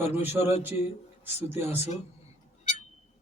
परमेश्वराची स्तुती असो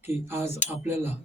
की आज आपल्याला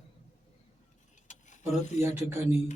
परत या ठिकाणी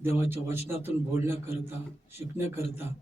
देवाच्या वचनातून बोलण्याकरता शिकण्याकरता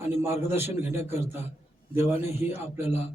आणि मार्गदर्शन घेण्याकरता देवाने ही आपल्याला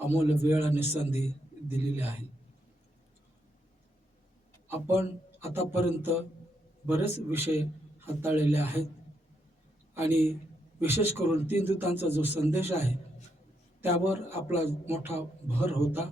अमूल्य वेळ आणि संधी दिलेली आहे. आपण आतापर्यंत बरेच विषय हाताळलेले आहेत आणि विशेष करून तीन दूतांचा जो संदेश आहे त्यावर आपला मोठा भर होता.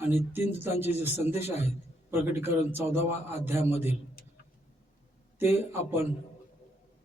आणि तीन दूतांचे जे संदेश आहेत प्रकटीकरण चौदावा अध्यायामधील ते आपण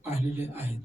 पाहिलेले आहेत.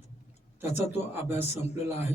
त्याचा तो अभ्यास संपलेला आहे.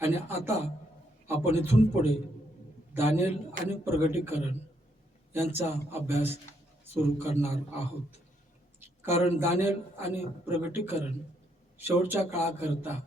आणि आता आपण इथून पुढे दानेल आणि प्रगटीकरण यांचा अभ्यास सुरू करणार आहोत. कारण दानियल आणि प्रगटीकरण शेवटच्या काळाकरता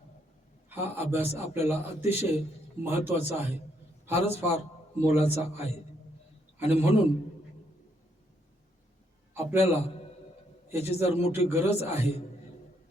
हा अभ्यास आपल्याला अतिशय महत्त्वाचा आहे. फारच फार मोलाचा आहे. आणि म्हणून आपल्याला याची जर मोठी गरज आहे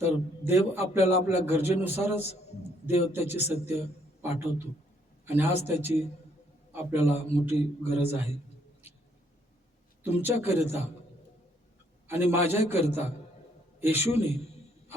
तर देव आपल्याला आपल्या गरजेनुसारच देव त्याचे सत्य पाठवतो. आणि आज त्याची आपल्याला मोठी गरज आहे. तुमच्याकरिता आणि माझ्याकरिता येशूने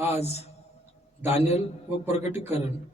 आज दानियल व प्रगटीकरण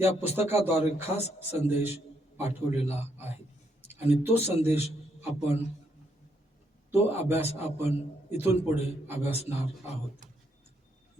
या पुस्तकाद्वारे खास संदेश पाठवलेला आहे. आणि तो संदेश आपण तो अभ्यास आपण इथून पुढे अभ्यासणार आहोत.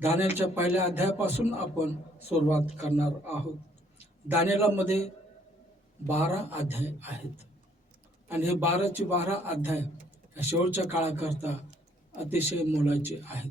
दानेलच्या पहिल्या अध्यायापासून आपण सुरुवात करणार आहोत. दानेलामध्ये बारा अध्याय आहेत. आणि हे बाराचे बारा अध्याय ह्या शेवटच्या काळाकरता अतिशय मोलाचे आहेत.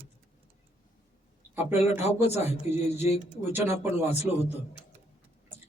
आपल्याला ठाऊकच आहे की जे जे वचन आपण वाचलं होतं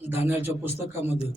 दानियलच्या पुस्तकामध्ये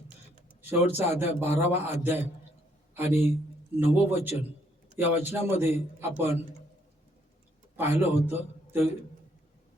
शेवटचा अध्याय बारावा अध्याय आणि नवं वचन या वचनामध्ये आपण पाहिलं होतं. ते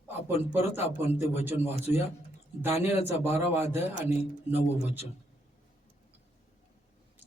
आपण परत आपण ते वचन वाचूया. दानियाचा बारावा अध्याय आणि नवं वचन.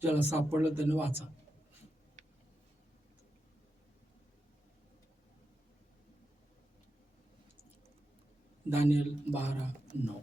ज्याला सापडलं त्याने वाचा. दानियल बारा नऊ.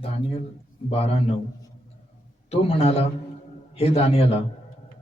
दानियल बारा नऊ. तो म्हणाला हे दानियला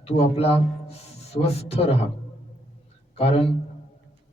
तू आपला स्वस्थ राहा. कारण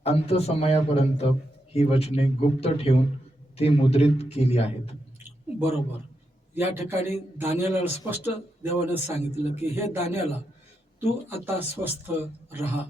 अंतसमयापर्यंत ही वचने गुप्त ठेवून ती मुद्रित केली आहेत. बरोबर. या ठिकाणी दानियाला स्पष्ट देवाने सांगितलं की हे दानियाला तू आता स्वस्थ राहा.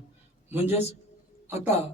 म्हणजेच आता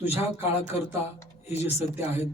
तुझ्या काळाकरता ही जी सत्य आहेत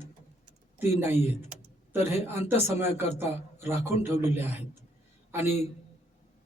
ती नाही आहेत तर हे अंतसमयाकरता राखून ठेवलेले आहेत आणि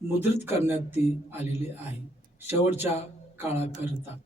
मुद्रित करण्यात ती आलेली आहे. शेवटच्या काळाकरता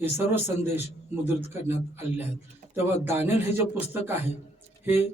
हे सर्व संदेश मुद्रित करण्यात आलेले आहेत. तेव्हा दानेल हे जे पुस्तक आहे हे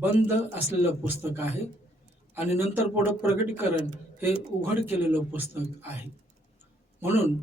बंद असलेलं पुस्तक आहे आणि नंतर पुढं प्रगटीकरण हे उघड केलेलं पुस्तक आहे. म्हणून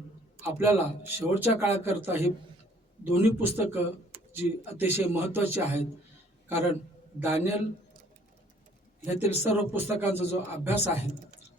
आपल्याला शेवटच्या काळाकरता हे दोन्ही पुस्तकं जी अतिशय महत्त्वाची आहेत कारण दानियल ह्यातील सर्व पुस्तकांचा जो अभ्यास आहे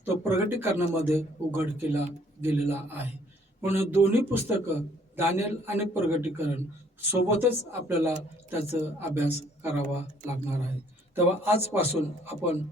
तो प्रगटीकरणामध्ये उघड केला गेलेला आहे. म्हणून दोन्ही पुस्तकं दानियल आणि प्रगटीकरण सोबतच आपल्याला त्याचा अभ्यास करावा लागणार आहे. तेव्हा आजपासून आपण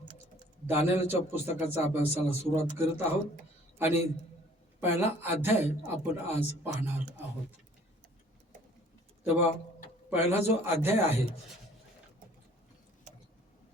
दानियलच्या पुस्तकाचा अभ्यासाला सुरुवात करत आहोत आणि पहिला अध्याय आपण आज पाहणार आहोत. तेव्हा पहिला जो अध्याय आहे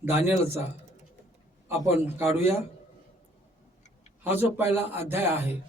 दानियलचा आपण काढूया. हा जो पहिला अध्याय आहे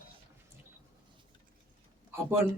आपण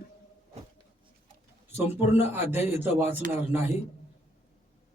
संपूर्ण अध्याय इथं वाचणार नाही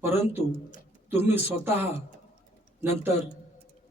परंतु तुम्ही स्वतः नंतर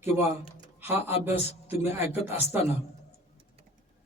किंवा हा अभ्यास तुम्ही ऐकत असताना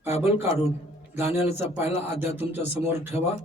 बायबल काढून दानियालाचा पहिला अध्याय तुमच्यासमोर ठेवा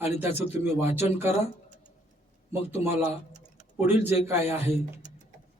आणि त्याचं तुम्ही वाचन करा. मग तुम्हाला पुढील जे काय आहे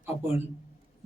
आपण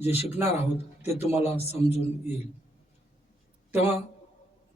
जे शिकणार आहोत ते तुम्हाला समजून येईल. तेव्हा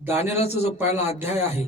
दानेलाचा जो पहिला अध्याय आहे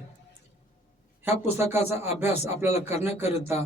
ह्या पुस्तकाचा अभ्यास आपल्याला करण्याकरिता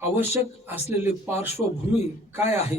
आवश्यक असलेली पार्श्वभूमी काय आहे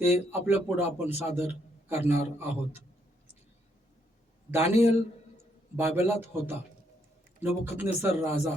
ते आपल्या पुढं आपण सादर करणार आहोत. दानियल बाबेलात होता. नवखतनेसर राजा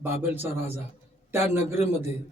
बाबेलचा राजा त्या नगरीमध्ये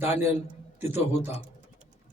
दानियल तिथं होता.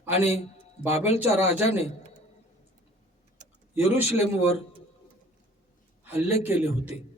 आणि बाबेलच्या राजाने येरुश्लेमवर हल्ले केले होते.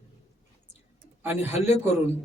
आणि हल्ले करून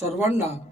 सर्वांना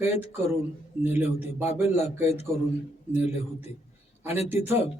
कैद करून नेले होते. बाबेलला कैद करून नेले होते. आणि तिथं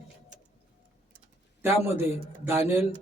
त्यामध्ये दानियल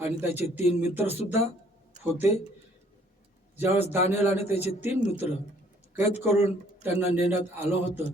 आणि त्याचे तीन मित्रसुद्धा होते. ज्यावेळेस दानियल आणि त्याचे तीन मित्र कैद करून त्यांना नेण्यात आलं होतं.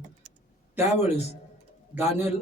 त्यावेळेस दानेल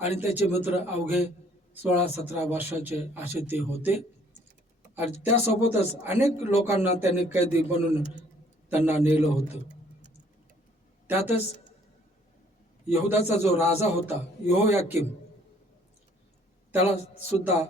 आणि त्याचे मित्र अवघे सोळा सतरा वर्षाचे असे ते होते. आणि त्यासोबतच अनेक लोकांना त्याने कैदी बनून त्यांना नेलं होतं. त्यातच यहुदाचा जो राजा होता यहोयाकिम त्याला सुद्धा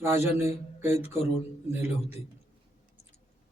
राजाने कैद करून नेले होते.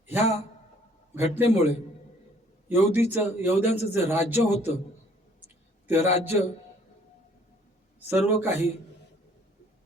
ह्या घटनेमुळे यहुदीचं यहुद्यांचं जे राज्य होतं ते राज्य सर्व काही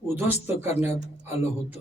उद्ध्वस्त करण्यात आलं होतं.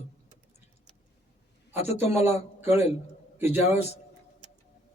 आता तुम्हाला कळेल की ज्यावेळेस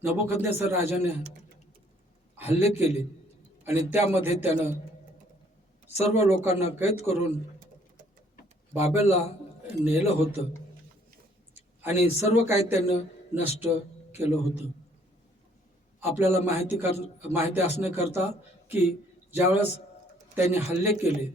नभोकन्यासर राजाने हल्ले केले आणि त्यामध्ये त्यानं सर्व लोकांना कैद करून बाबेला नेलं होतं आणि सर्व काही त्यानं नष्ट केलं होतं. आपल्याला माहिती कर माहिती असण्याकरता की ज्यावेळेस त्याने हल्ले केले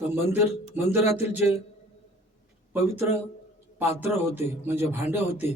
तर मंदिर मंदिरातील जे पवित्र पात्र होते म्हणजे भांडे होते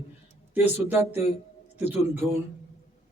ते सुद्धा ते तिथून घेऊन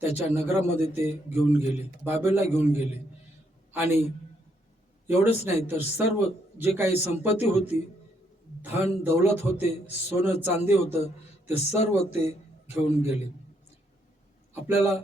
त्याच्या नगरामध्ये ते घेऊन गेले बाबेला घेऊन गेले. आणि एवढंच नाही तर सर्व जे काही संपत्ती होती धन दौलत होते सोनं चांदी होतं ते सर्व ते घेऊन गेले. आपल्याला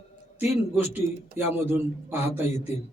तीन गोष्टी यामधून पाहता येतील.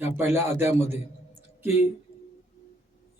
या पहिल्या अध्यामध्ये की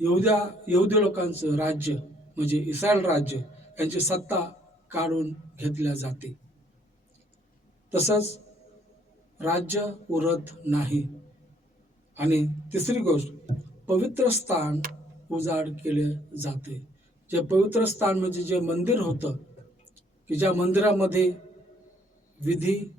यहुद्या यहुदी लोकांचं राज्य म्हणजे इस्रायल राज्य यांची सत्ता काढून घेतल्या जाते. तसंच राज्य उरत नाही. आणि तिसरी गोष्ट पवित्र स्थान उजाड केले जाते. जे पवित्र स्थान म्हणजे जे मंदिर होतं की ज्या मंदिरामध्ये विधी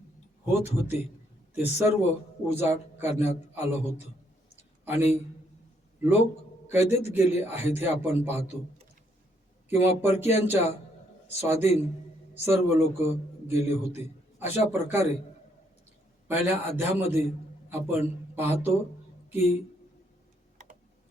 होत होते ते सर्व उजाड करण्यात आलं होतं. आणि लोक कैदेत गेले आहेत हे आपण पाहतो. किंवा परकीयांच्या स्वाधीन सर्व लोक गेले होते. अशा प्रकारे पहिल्या अध्यामध्ये आपण पाहतो की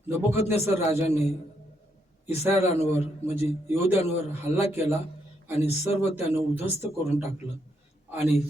नबोखतनेसर राजाने इस्रायलांवर म्हणजे योद्यांवर हल्ला केला आणि सर्व त्यानं उद्ध्वस्त करून टाकलं. आणि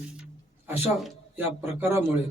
अशा या प्रकारामुळे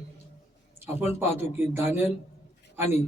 आपण पाहतो की दानियल आणि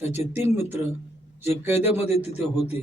त्याचे तीन मित्र जे कैदेमध्ये तिथे होते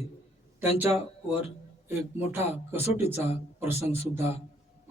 त्यांच्यावर एक मोठा कसोटीचा प्रसंगसुद्धा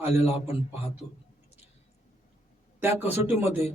आलेला आपण पाहतो. त्या कसोटीमध्ये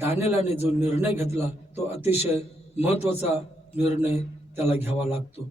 दानियलाने जो निर्णय घेतला तो अतिशय महत्त्वाचा निर्णय त्याला घ्यावा लागतो.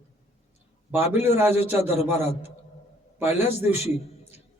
बाबिल राजाच्या दरबारात पहिल्याच दिवशी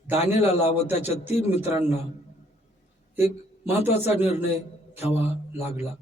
दानियलाला व त्याच्या तीन मित्रांना एक महत्त्वाचा निर्णय घ्यावा लागला.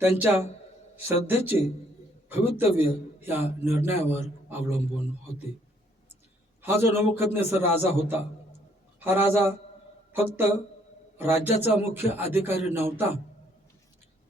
त्यांच्या श्रद्धेचे भवितव्य या निर्णयावर अवलंबून होते. हा जो नवखज्ञेसर राजा होता हा राजा फक्त राज्याचा मुख्य अधिकारी नव्हता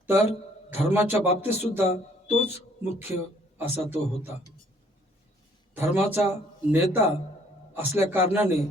तर धर्माच्या बाबतीत सुद्धा तोच मुख्य असा तो होता. धर्माचा नेता असल्या कारणाने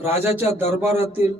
राजाच्या दरबारातील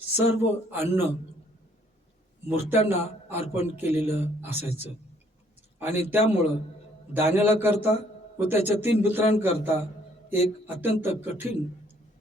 सर्व अन्न मूर्त्यांना अर्पण केलेलं असायचं. आणि त्यामुळं दाण्याला करता व त्याच्या तीन मित्रांकरता एक अत्यंत कठीण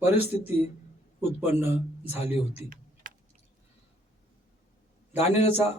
परिस्थिती उत्पन्न झाली होती. दानियाचा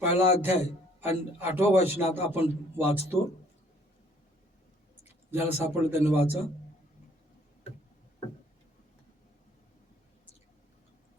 पहिला अध्याय आणि आठवा वाचनात आपण वाचतो. ज्याला सापडलं त्याने वाचा ही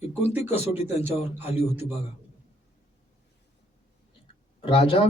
कोणती कसोटी त्यांच्यावर आली होती बघा. राजा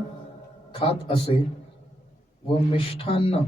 खात असे व मिष्ठान्न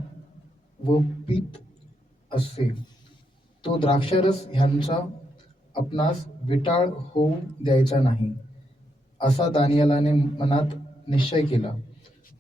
व पीत असे. तो द्राक्षरस ह्यांचा आपणास विटाळ होऊ द्यायचा नाही असा दानियालाने मनात निश्चय केला.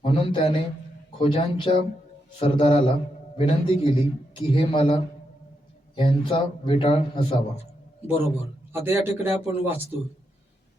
म्हणून त्याने खोजांच्या सरदाराला विनंती केली की हे मला यांचा विटाळ नसावा. बरोबर. आता या ठिकाणी आपण वाचतो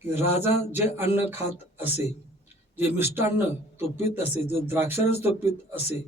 की राजा जे अन्न खात असे जे मिष्टान्न तो पित असे जो द्राक्षरस तो पित असे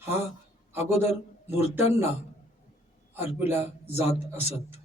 हा अगोदर मूर्त्यांना अर्पिला जात असत.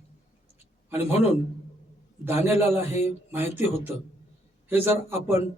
आणि म्हणून दानेलाला हे माहिती होतं. हे जर आपण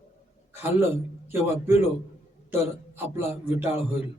खाल्लं किंवा पिलो तर आपला विटाळ होईल.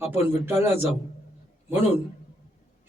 आपण विटाळल्या जाऊ. म्हणून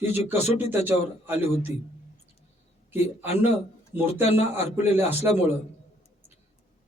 ही जी कसोटी त्याच्यावर आली होती की अन्न मूर्त्यांना अर्पलेले असल्यामुळं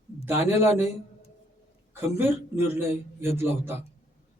दानेलाने खंबीर निर्णय घेतला होता.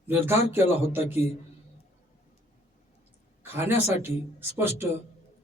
निर्धार केला होता की खाण्यासाठी स्पष्ट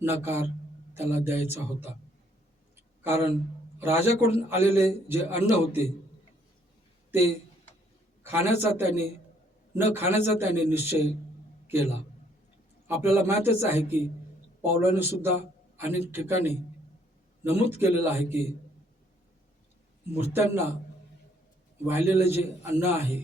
नकार त्याला द्यायचा होता. कारण राजाकडून आलेले जे अन्न होते ते खाण्याचा त्याने न खाण्याचा त्याने निश्चय केला. आपल्याला माहीतच आहे की पावलाने सुद्धा अनेक ठिकाणी नमूद केलेलं आहे की मूर्त्यांना वाहिलेलं जे अन्न आहे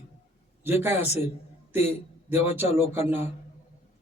जे काय असेल ते देवाच्या लोकांना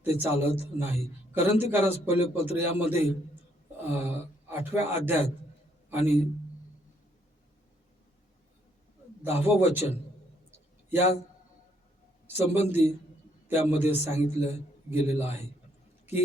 ते चालत नाही. करंतीकारास पहिले पत्र यामध्ये आठव्या अध्यायात आणि दहावं वचन या संबंधी त्यामध्ये सांगितलं गेलेलं आहे की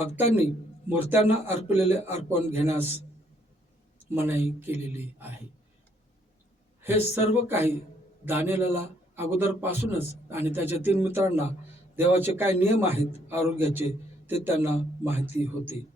भक्तांनी मूर्त्यांना अर्पलेले अर्पण घेण्यास मनाई केलेली आहे. हे सर्व काही दानेलाला अगोदरपासूनच आणि त्याच्या तीन मित्रांना देवाचे काय नियम आहेत आरोग्याचे ते त्यांना माहिती होते.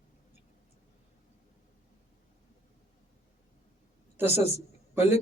तसंच पहिले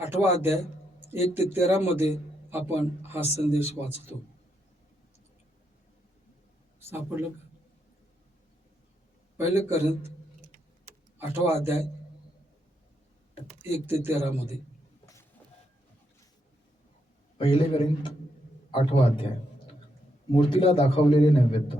आठवा अध्याय एक ते तेरा मध्ये आपण हा संदेश वाचतो. सापडलं का? पहिले करत आठवा अध्याय एक ते तेरा मध्ये. पहिले करिंत आठवा अध्याय. मूर्तीला दाखवलेले नैवेद्य.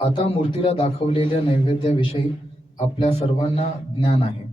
आता मूर्तीला दाखवलेल्या नैवेद्याविषयी आपल्या सर्वांना ज्ञान आहे.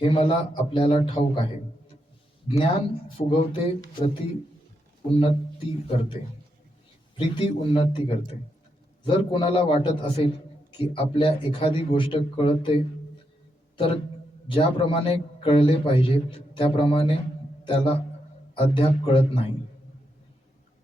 हे मला आपल्याला ठाऊक आहे. ज्ञान फुगवते प्रति उन्नती करते. प्रीती उन्नती करते. जर कोणाला वाटत असेल की आपल्या एखादी गोष्ट कळते तर ज्याप्रमाणे कळले पाहिजे त्याप्रमाणे त्याला अद्याप कळत नाही.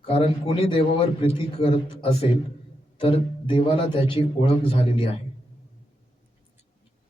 कारण कोणी देवावर प्रीती करत असेल तर देवाला त्याची ओळख झालेली आहे.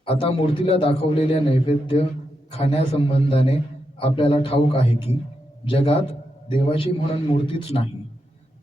आता मूर्तीला दाखवलेल्या नैवेद्य खाण्यासंबंधाने आपल्याला ठाऊक आहे की जगात देवाची म्हणून मूर्तीच नाही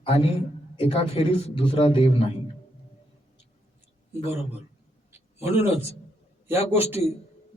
आणि एकाखेरीज दुसरा देव नाही. बरोबर. म्हणूनच या गोष्टी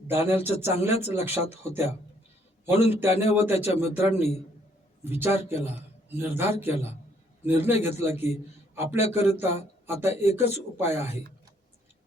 दानियलच्या चांगल्याच लक्षात होत्या. म्हणून त्याने व त्याच्या मित्रांनी विचार केला निर्धार केला निर्णय घेतला की आपल्याकरिता आता एकच उपाय आहे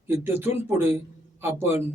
की तेथून पुढे आपण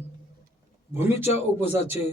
भूमीच्या उपजाचे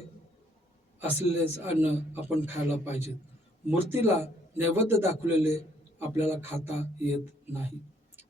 असलेलेच अन्न आपण खायला पाहिजे मूर्तीला नैवेद्य दाखवलेले आपल्याला खाता येत नाही.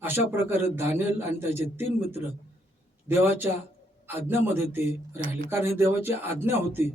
अशा प्रकारे दानियल आणि त्याचे तीन मित्र देवाच्या आज्ञामध्ये ते राहिले. कारण ही देवाची आज्ञा होती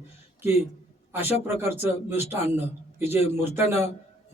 की अशा प्रकारचं मिष्ट अन्न की जे मूर्त्यांना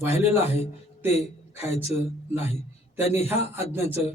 वाहिलेलं आहे ते खायचं नाही. त्यांनी ह्या आज्ञाचं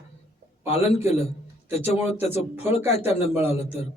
पालन केलं. त्याच्यामुळं त्याचं फळ काय त्यांना मिळालं तर?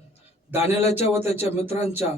दानियालाच्या व त्याच्या मित्रांच्या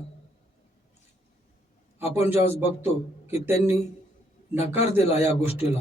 आपण ज्यावेळेस बघतो की त्यांनी नकार दिला या गोष्टीला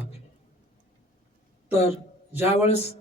तर ज्यावेळेस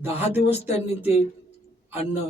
दहा दिवस त्यांनी ते अन्न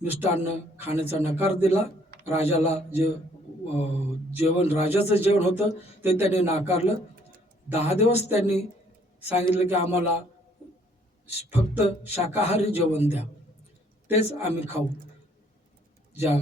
मिष्टान्न खाण्याचा नकार दिला राजाला जे जेवण राजाचं जेवण होतं ते त्यांनी नाकारलं. दहा दिवस त्यांनी सांगितलं की आम्हाला फक्त शाकाहारी जेवण द्या. तेच आम्ही खाऊ. ज्या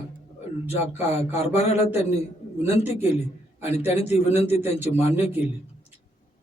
ज्या का कारभाराला त्यांनी विनंती केली आणि त्याने ती विनंती त्यांची मान्य केली.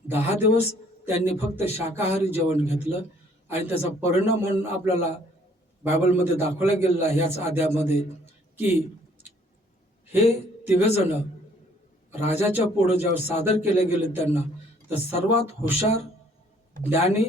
दहा दिवस त्यांनी फक्त शाकाहारी जेवण घेतलं आणि त्याचा परिणाम म्हणून आपल्याला बायबलमध्ये दाखवला गेलेला ह्याच आद्यामध्ये की हे तिघजणं राजाच्या पुढं जेव्हा सादर केले गेले त्यांना तर सर्वात हुशार ज्ञानी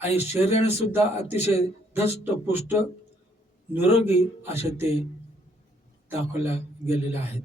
आणि शरीराने सुद्धा अतिशय धष्टपुष्ट निरोगी असे ते दाखवल्या गेलेले आहेत.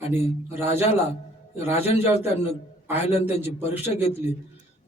आणि राजाला राजाने जेव्हा त्यांना पाहिलं आणि त्यांची परीक्षा घेतली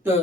तर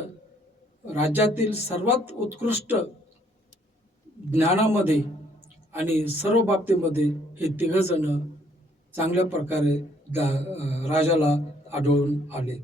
राज्यातील सर्वात उत्कृष्ट ज्ञानामध्ये आणि सर्व बाबतीमध्ये हे तिघजण चांगल्या प्रकारे दा राजाला आढळून आले.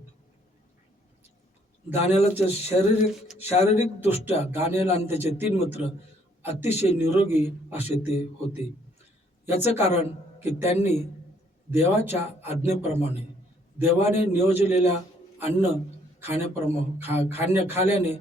दानियालाच्या शारीरिक शारीरिकदृष्ट्या दानियाला आणि त्याचे तीन मित्र अतिशय निरोगी असे ते होते. याचं कारण की त्यांनी देवाच्या आज्ञेप्रमाणे देवाने नियोजलेल्या अन्न खाण्याप्रमा खा खाण्या खाल्याने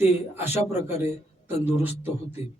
ते अशा प्रकारे तंदुरुस्त होते.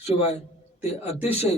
शिवाय ते अतिशय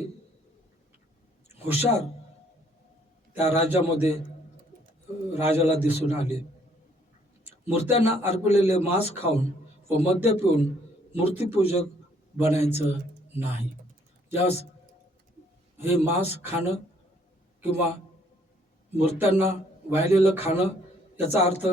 हुशार त्या राज्यामध्ये राजाला दिसून आले. मूर्त्यांना अर्पलेले मांस खाऊन व मद्य पिऊन मूर्तीपूजक बनायचं नाही. यास हे मांस खाणं किंवा मूर्त्यांना वाहिलेलं खाणं याचा अर्थ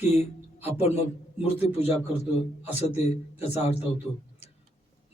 की आपण मग मूर्तीपूजा करतो असं ते त्याचा अर्थ होतो.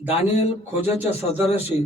दानियल खोजाच्या सरदाराशी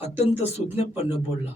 अत्यंत सुज्ञपणे बोलला.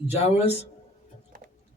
ज्यावेळेस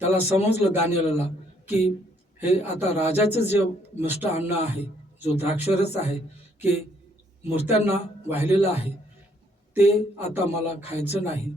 त्याला समजलं दानियलला की हे आता राजाचं जे मिष्ट अन्न आहे जो द्राक्षरस आहे की मूर्त्यांना वाहिलेलं आहे ते आता मला खायचं नाही.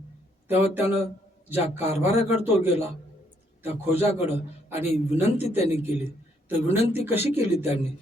तेव्हा त्यानं ज्या कारभाराकडे तो गेला त्या खोजाकडं आणि विनंती त्याने केली. तर विनंती कशी केली त्याने?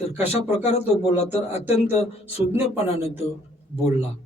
तर कशा प्रकारे तो बोलला? तर अत्यंत सुज्ञपणाने तो बोलला.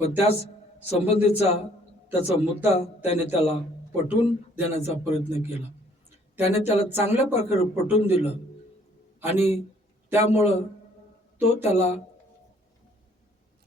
व त्याच संबंधीचा त्याचा मुद्दा त्याने त्याला पटवून देण्याचा प्रयत्न केला. त्याने त्याला चांगल्या प्रकारे पटवून दिलं आणि त्यामुळं तो त्याला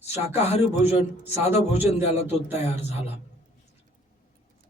शाकाहारी भोजन साधं भोजन द्यायला तो तयार झाला.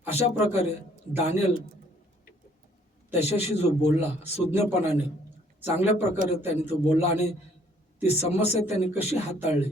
अशा प्रकारे दानियल त्याच्याशी जो बोलला सुज्ञपणाने चांगल्या प्रकारे त्याने तो बोलला आणि ती समस्या त्याने कशी हाताळली?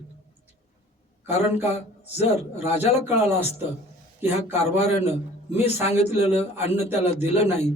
कारण का जर राजाला कळालं असतं की ह्या कारभाऱ्यानं मी सांगितलेलं अन्न त्याला दिलं नाही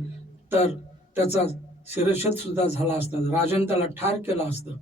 तर त्याचा शिरच्छेद झाला असता. राजाने त्याला ठार केलं असतं.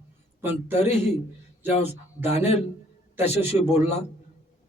पण तरीही ज्यावेळेस दानेल त्याच्याशी बोलला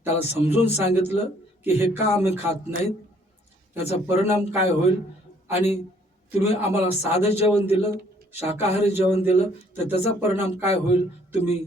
त्याला समजून सांगितलं की हे का आम्ही खात नाहीत? त्याचा परिणाम काय होईल? आणि तुम्ही आम्हाला साधं जेवण दिलं शाकाहारी जेवण दिलं तर त्याचा परिणाम काय होईल तुम्ही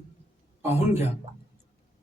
पाहून घ्या.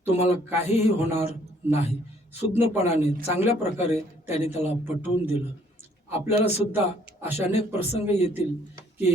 तुम्हाला काहीही होणार नाही. सुज्ञपणाने चांगल्या प्रकारे त्याने त्याला पटवून दिलं. आपल्याला सुद्धा अशा अनेक प्रसंग येतील की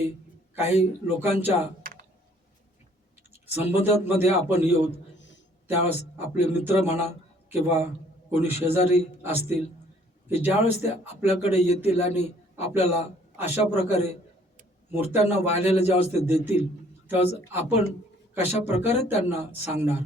काही लोकांच्या संबंधांमध्ये आपण येऊ त्यावेळेस आपले मित्र म्हणा किंवा कोणी शेजारी असतील की ज्यावेळेस ते आपल्याकडे येतील आणि आपल्याला अशा प्रकारे मूर्त्यांना वाहिलेलं ज्यावेळेस ते देतील. त्यावेळेस आपण कशा प्रकारे त्यांना सांगणार?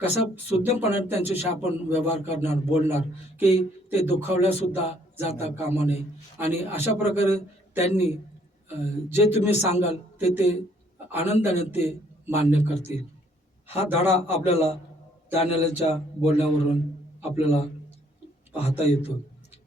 कसा सुज्ञपणाने त्यांच्याशी आपण व्यवहार करणार बोलणार? की ते दुखावल्यासुद्धा जाता कामा नये. आणि अशा प्रकारे त्यांनी जे तुम्ही सांगाल ते ते आनंदाने ते मान्य करतील. हा धडा आपल्याला दानियालाच्या बोलण्यावरून आपल्याला पाहता येतो.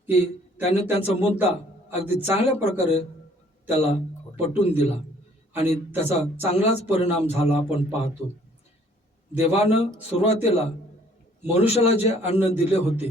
की त्याने त्यांचा मुद्दा अगदी चांगल्या प्रकारे त्याला पटवून दिला. आणि त्याचा चांगलाच परिणाम झाला आपण पाहतो. देवानं सुरुवातीला मनुष्याला जे अन्न दिले होते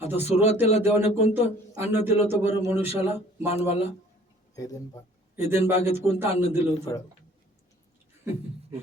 आता सुरुवातीला देवाने कोणतं अन्न दिलं होतं बरं मनुष्याला मानवाला? एदेन बाग. एदेन बागेत कोणतं अन्न दिलं होतं?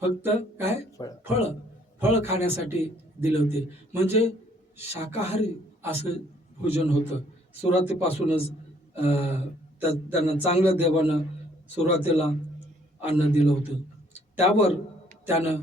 फक्त काय? फळ. फळ खाण्यासाठी दिले होते. म्हणजे शाकाहारी असं भोजन होतं. सुरुवातीपासूनच त्या त्यांना चांगलं देवानं सुरुवातीला अन्न दिलं होतं. त्यावर त्यानं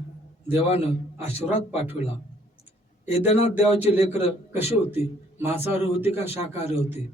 देवानं आशीर्वाद पाठवला. एदनात देवाची लेकरं कशी होती? मांसाहारी होती का शाकाहारी होती?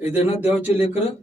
एदनात देवाची लेकरं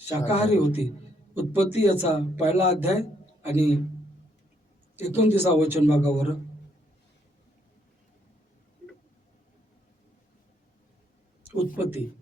शाकाहारी होती. उत्पत्ती याचा पहिला अध्याय आणि एकोणतीसा वचन बघावर उत्पत्ती.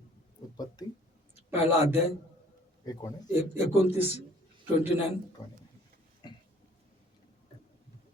उत्पत्ती. पहिला अध्याय. एकोणीस. एक एकोणतीस ट्वेंटी नाईन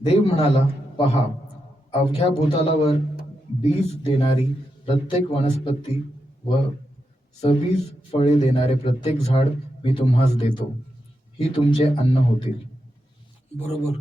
देव म्हणाला पहा अवघ्या भूतालावर बीज देणारी प्रत्येक वनस्पती व सबीज फळे देणारे प्रत्येक झाड मी तुम्हास देतो. ही तुमचे अन्न होतील. बरोबर.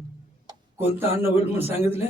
कोणतं अन्न होईल म्हणून सांगितले?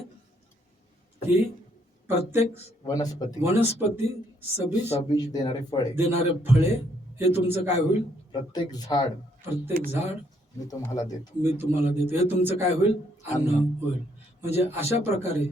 की प्रत्येक वनस्पती. वनस्पती सबीज सबीज देणारे फळे. देणारे फळे हे तुमचं काय होईल? प्रत्येक झाड. प्रत्येक झाड मी तुम्हाला देतो. मी तुम्हाला देतो. हे तुमचं काय होईल? अन्न अन्न. होईल. म्हणजे अशा प्रकारे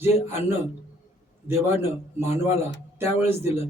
जे अन्न देवानं मानवाला त्यावेळेस दिलं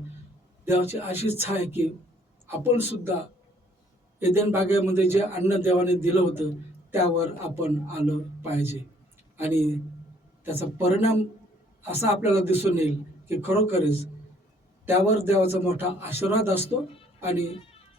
देवाची अशी इच्छा आहे की आपण सुद्धा एदेन बागेमध्ये जे अन्न देवाने दिलं होतं त्यावर आपण आलं पाहिजे. आणि त्याचा परिणाम असा आपल्याला दिसून येईल की खरोखरच त्यावर देवाचा मोठा आशीर्वाद असतो आणि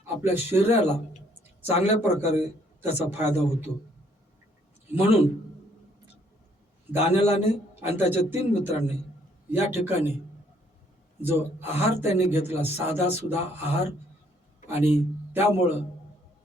आपल्या शरीराला चांगल्या प्रकारे त्याचा फायदा होतो. म्हणून दानेलाने आणि त्याच्या तीन मित्रांनी या ठिकाणी जो आहार त्याने घेतला साधा सुधा आहार आणि त्यामुळं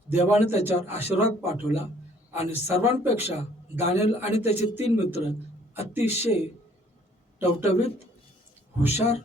देवाने त्याच्यावर आशीर्वाद पाठवला आणि सर्वांपेक्षा दानेल आणि त्याचे तीन मित्र अतिशय टवटवीत हुशार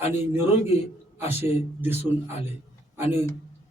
आणि निरोगी असे दिसून आले. आणि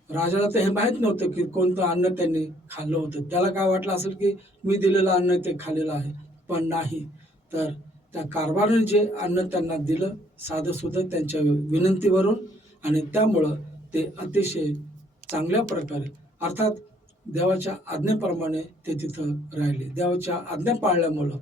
राजाला तर हे माहीत नव्हतं की कोणतं अन्न त्यांनी खाल्लं होतं. त्याला काय वाटलं असेल की मी दिलेलं अन्न ते खाल्लेलं आहे? पण नाही. तर त्या कारभाराने जे अन्न त्यांना दिलं साधं सुद्धा त्यांच्या विनंतीवरून आणि त्यामुळं ते अतिशय चांगल्या प्रकारे अर्थात देवाच्या आज्ञेप्रमाणे ते तिथं राहिले. देवाच्या आज्ञा पाळल्यामुळं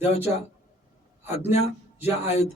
देवाच्या आज्ञा ज्या आहेत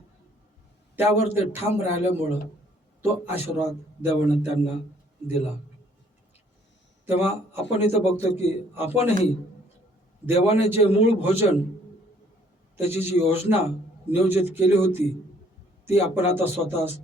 त्यावर ते ठाम राहिल्यामुळं तो आशीर्वाद देवानं त्यांना दिला. तेव्हा आपण इथं बघतो की आपणही देवाने जे मूळ भोजन त्याची जी योजना नियोजित केली होती ती आपण आता स्वतःच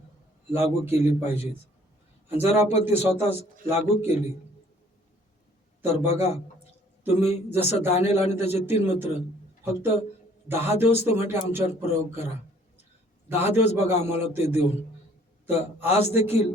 लागू केली पाहिजे आणि जर आपण ती स्वतःच लागू केली तर बघा तुम्ही जसं दानेल आणि त्याचे तीन मित्र फक्त दहा दिवस तर म्हटले आमच्यावर प्रयोग करा. दहा दिवस बघा आम्हाला ते देऊन. तर आज देखील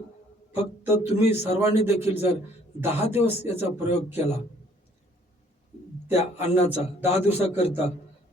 फक्त तुम्ही सर्वांनी देखील जर दहा दिवस याचा प्रयोग केला त्या अन्नाचा दहा दिवसाकरता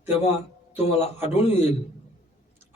तेव्हा तुम्हाला आढळून येईल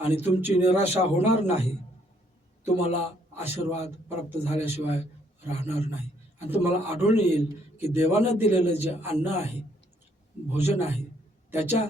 आणि तुमची निराशा होणार नाही. तुम्हाला आशीर्वाद प्राप्त झाल्याशिवाय राहणार नाही. आणि तुम्हाला आढळून येईल की देवानं दिलेलं जे अन्न आहे भोजन आहे त्याच्या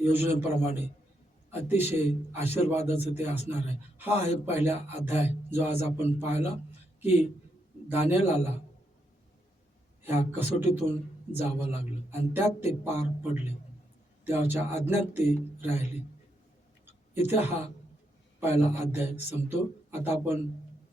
योजनेप्रमाणे अतिशय आशीर्वादाचं ते असणार आहे. हा आहे पहिला अध्याय जो आज आपण पाहिला की दानेलाला ह्या कसोटीतून जावं लागलं आणि त्यात ते पार पडले. देवाच्या आज्ञात ते राहिले. इथे हा पहिला अध्याय संपतो. आता आपण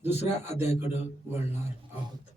दुसऱ्या अध्यायाकडं वळणार आहोत.